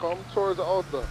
Come towards the Alta.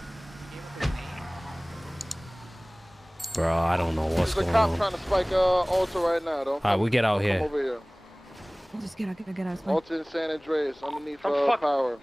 Bro, I don't know what's There's a going cop on. trying to spike uh Alta right now. Don't All right, we get out here. come here. over here. Just get out, get out, get out. it's fine. Alta in San Andreas, underneath I'm uh, fuck- power.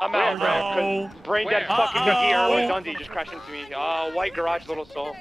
I'm out, bro. No. 'cause Brain dead Where? fucking Ducky Uh-oh. Irwin Dundee just crashed into me. Uh, white garage, little soul.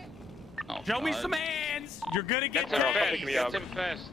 Oh, Show me some hands. You're gonna get Get him hurt. fast. pick me up. Get him fast.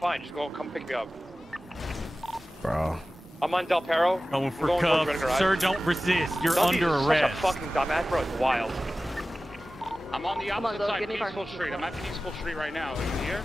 Fine, just go come pick me up. Bro. I'm on Del Perro. Going We're for going towards cuffs. Sir, don't resist. You're Dundee's under such arrest. a fucking dumbass, bro. It's wild. I'm on the Come on, side, Peaceful parking. Street. I'm at Peaceful Street right now. Are you here?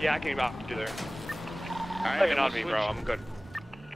Yeah, I can get out to there. Alright, Not even we'll on me, bro. I'm good.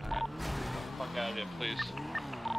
Fuck out of here, please.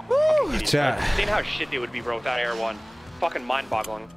Woo! Chat. Seeing how shitty it would be, bro, without Air 1. Fucking mind-boggling.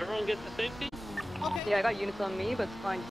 Everyone gets the safety? Okay. Yeah, I got units on me, but it's fine.